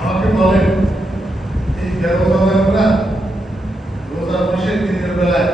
আমাকে বলেন এই ব্যবহাররা রোজার মাসে দিনের বেলায়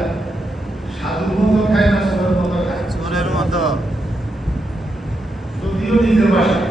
সাধুর মতো খায় না সোরের মতো খায়? চোরের মতো। যদিও নিজের বাসায়।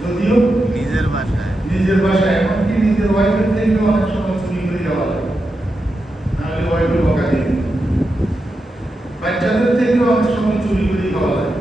যদিও নিজের বাসায়। নিজের বাসায় এমনকি নিজের ওয়াইফের থেকে অনেক সময় চুরি করে যাওয়া লাগে নাহলে ওয়াইফের বকা দিয়ে বাচ্চাদের থেকেও অনেক সময় চুরি করে খাওয়া লাগে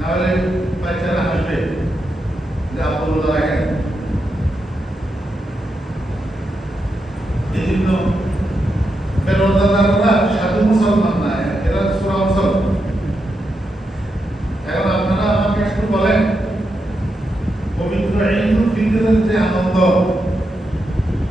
নাহলে বাচ্চারা হাসবে। যে আপন রোজা রাখেন। এই জন্য বেরোজগাররা সাধু মুসলমান না এরা সুরা মুসলমান এখন আপনারা আমাকে একটু বলেন পবিত্র ঈদুল ফিতরের যে আনন্দ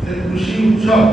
যে খুশি উৎসব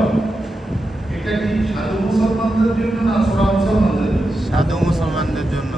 এটা কি সাধু মুসলমানদের জন্য না সোরা মুসলমানদের জন্য? সাধু মুসলমানদের জন্য।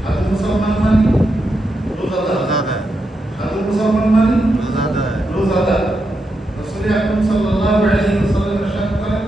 সাধু মুসলমান মানে মুসলমান মানে? রোজাদার রাসূল আকরাম সাল্লাল্লাহু আলাইহি ওয়াসাল্লাম ইরশাদ করেন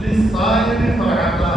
লিসাইমি ফারহাতা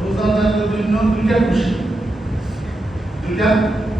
রোজাদারের জন্য দুইটা খুশি। দুইটা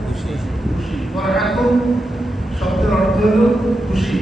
খুশি। খুশি। ফরহাতুন শব্দের অর্থ হলো খুশি।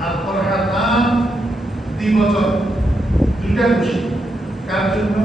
আর ফরহাতান দ্বিবচন। দুইটা খুশি কার জন্য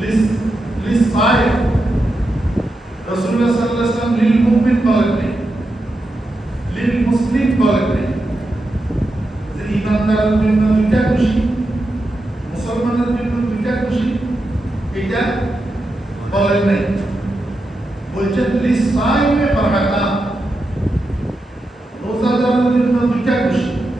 লিস লিস ফাই রাসূলুল্লাহ সাল্লাল্লাহু আলাইহি লিল মুমিন বলেন নাই। লিল মুসলিম বলেন নাই। যে ইমানদারের জন্য দুইটা খুশি, মুসলমানের জন্য দুইটা খুশি, এটা বলেন নাই। বলছেন লিসাইমে ফারহাতা। রোজাদারের জন্য দুইটা খুশি।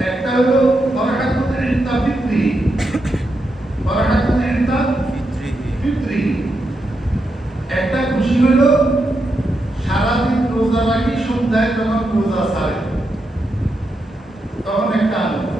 একটা হলো ফারহাতুন ইনতা ফিত্রি ফারহাতুন ইনতা পিতৃহি ফিত্রি একটা খুশি হলো সারাদিন রোজা রাখি সন্ধ্যায় যখন ছাড়ে তখন একটা আনন্দ।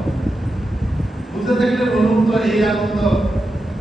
বুঝতে থাকলে বলুন তো এই আনন্দ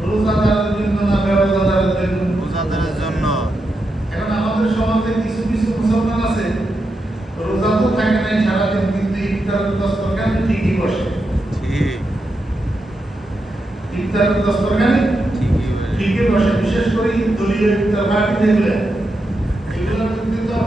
রোজাদারের জন্য না বেরোজাদারের জন্য? রোজাদারের জন্য। এখন আমাদের সমাজে কিছু কিছু মুসলমান আছে রোজা তো থাকে নাই সারাদিন কিন্তু ইফতারের দস্তরখানে ঠিকই বসে। ঠিক ইফতারের দস্তরখানে ঠিকই বসে বিশেষ করে দলীয় ইফতার পার্টি যেগুলো এগুলোর মধ্যে তো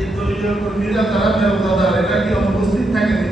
এই দলীয় কর্মীরা তারা বেরোজাদার এরা কি? অনুপস্থিত থাকে নি।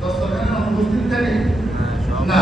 দস্তরখানে অনুপস্থিত থাকে? না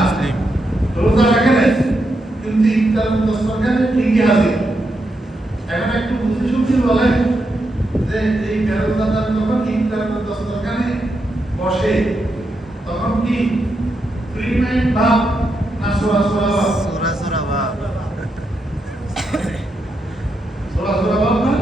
রোজা রাখে নাই? কিন্তু ইফতারের দস্তরখানে ঠিকই হাজির এখন একটু বুঝে শুনছি বলেন যে এই বেরোজগার যখন ইফতারের দস্তরখানে বসে তখন কি ফ্রি মাইন্ড ভাব না সোরা সোরা ভাব সোরা সোরা ভাব সোরা সোরা ভাব না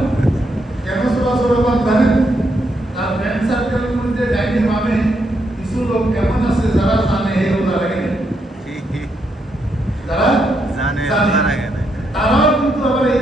কেন সোরা সোরা ভাব জানেন তার ফ্রেন্ড সার্কেলের মধ্যে ডাইনি ভাবে কিছু লোক কেমন আছে যারা জানে এই রোজা রাখে নাই। ঠিক যারা জানে জানে। রোজা রাখে না তারাও কিন্তু এই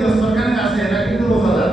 এরা কিন্তু রোজাদার।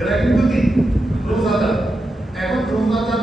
এরা কিন্তু কি? রোজাদার। এখন রোজাদার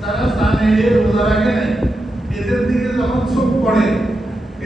যারা জানে রোজা রাখে নাই। এদের দিকে যখন চোখ পড়ে,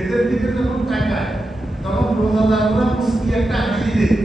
এদের দিকে যখন তাকায়, তখন রোজাদাররা মুস্কি একটা হাসি দেয়।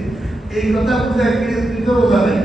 এই কথা বুঝায় কি এর রোজা নেই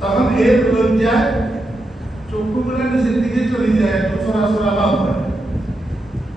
তখন এর লজ্জায় চক্ষুগুলো নিচের দিকে চলে যায় চোরা চোরা ভাব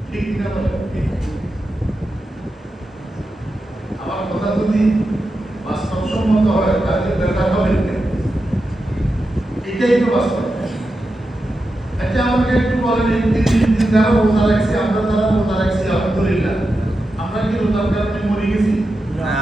ঠিক কিনা বলে ঠিক আমার কথা যদি বাস্তবসম্মত হয় তাহলে দেখা হবে। এটাই তো বাস্তব। আচ্ছা আমাকে একটু বলেন এই তিন দিন যারা রোজা রাখছি আমরা যারা রোজা রাখছি আলহামদুলিল্লাহ আমরা কি রোজার কারণে মরে গেছি? না।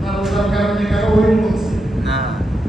না রোজার কারণে কারও ওয়েট করছি না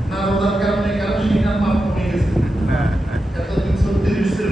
না রোজার কারণে কারও শিকার মাপ কমে গেছে না এতদিন ছত্রিশ ছিল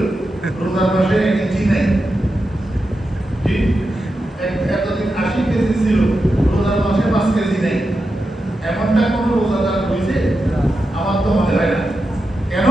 রোজার মাসে এক ইঞ্চি নেই ঠিক এক- এতদিন আশি কেজি ছিল রোজার মাসে পাঁচ কেজি নেই এমনটা কোনো রোজাদার হয়েছে? আমার তো মনে হয় না। কেন?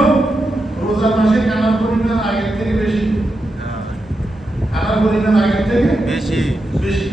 রোজার মাসে কানার পরিমাণ আগের থেকে বেশি। কানার পরিমাণ আগের থেকে বেশি। বেশি।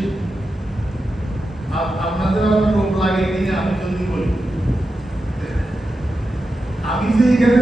আপনাদের আবার রোগ লাগে কিনা আমি যদি বলি। আমি যে এখানে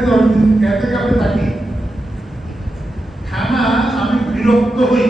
ক্যাফে ক্যাফে থাকি খানা আমি বিরক্ত হই।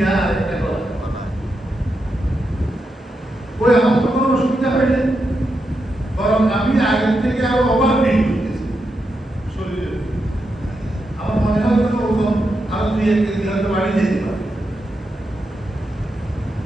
দেওয়া এটা করা ওই আমার তো কোনো অসুবিধা হয়নি? বরং আমি আগের থেকে আরও অভাব নেই শরীরে। আমার মনে হয় কোনো ওজন আরও দুই এক কেজি হয়তো বাড়ি যেতে পারে।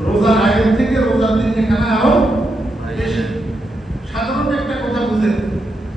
রোজার আগের থেকে রোজার দিনে খানা আরও সাধারণ একটা কথা বুঝেন।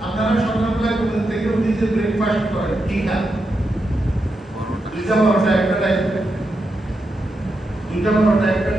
আপনারা সকালবেলা কোথাও থেকে নিজে ব্রেকফাস্ট করেন ঠিক আছে দুইটা পরোটা একটা দুইটা একটা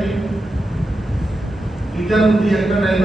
দুইটা রুটি একটা ডাইল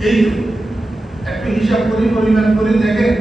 এই একটু হিসাব করি পরিমাণ করে দেখেন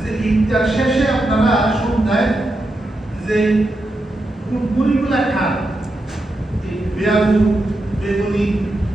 যে ইফতার শেষে আপনারা সন্ধ্যায় যে কুরকুরিগুলা খান পেঁয়াজু বেগুনি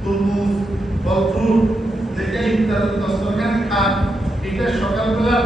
তরমুজ ফল ফ্রুট যেটা ইফতার দস্তরখানে খান এটা সকালবেলা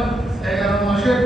এগারো মাসের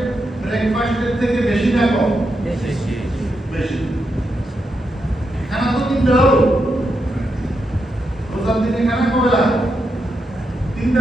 ব্রেকফাস্টের থেকে বেশি না কম? বেশি। তিনটা হলো রোজার দিনে খানা কবেলা